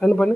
பண்ணு பண்ணு.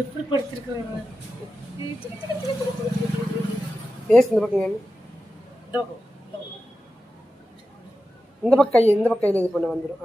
எப்படி படுத்திருக்காங்க பேசு இந்த பக்கம். இந்த பக்கம் கை இந்த பக்கம் கையில் இது பண்ண வந்துடும்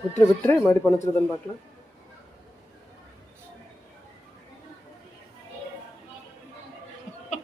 விட்டுரு விட்டுரு மறுபடியும் பண்ண சொல்லுதான்னு பார்க்கலாம்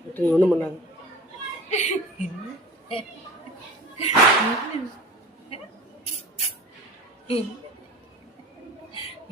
விட்டுரு ஒன்றும் பண்ணாது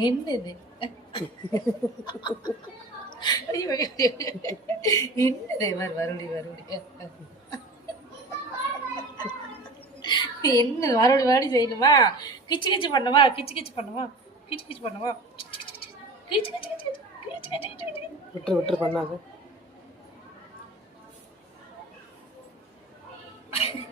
என்னது ஐயோ, என்னது வருடி வருடி என்ன மறுபடி மறுபடி செய்யணுமா? கிச்சு கிச்சு பண்ணுமா? கிச்சு கிச்சு பண்ணுமா? கிச்சு கிச்சு பண்ணுமா? விட்டு விட்டு பண்ணாங்க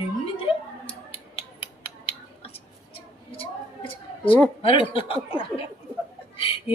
என்னது?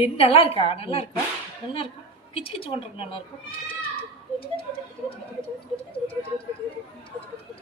என்ன நல்லா இருக்கா நல்லா இருக்கா நல்லா இருக்கும் கிச்சு கிச்சு பண்றது நல்லா இருக்கும்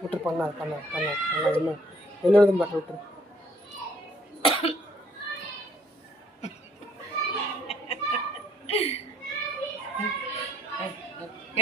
விட்டுரு பண்ணாது பண்ணாது பண்ணாது பண்ணாது என்ன என்னோடதும்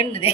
என்னது?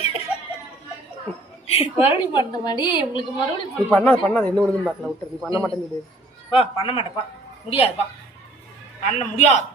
மறுபடியும் பண்ண மாதிரி உங்களுக்கு மறுபடியும் நீ பண்ணாது பண்ணாது. என்ன விடுதுன்னு பார்க்கல விட்டுரு. நீ பண்ண பா பண்ண மாட்டேப்பா முடியாதுப்பா. பண்ண முடியாது.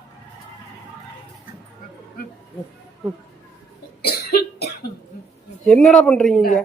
என்னடா பண்றீங்க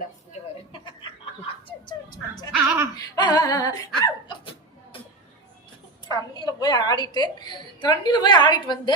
தண்ணியில போய் ஆடிட்டு தண்ணியில போய் ஆடிட்டு வந்து.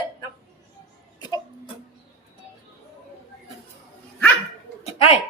ஏய்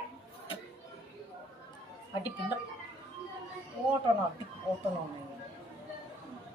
அடி பின்னம் ஓட்டணும் அடி ஓட்டணும்.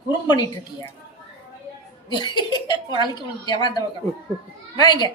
குறும் பண்ணிட்டு இருக்கியா? வலிக்கு விழுத்தியாவா அந்த பக்கம்? வாங்க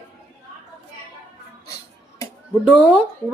புட்டு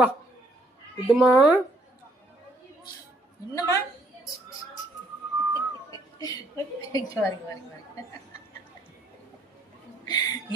வா. புட்டுமா என்னமா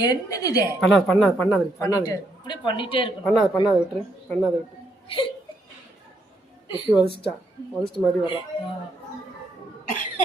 என்னது இது? பண்ணாது பண்ணாது பண்ணாது பண்ணாது இப்படி பண்ணிட்டே இருக்கு பண்ணாது பண்ணாது விட்டுரு பண்ணாது விட்டு. இப்படி வலிச்சிட்டா. வலிச்சிட்டு மறுபடியும்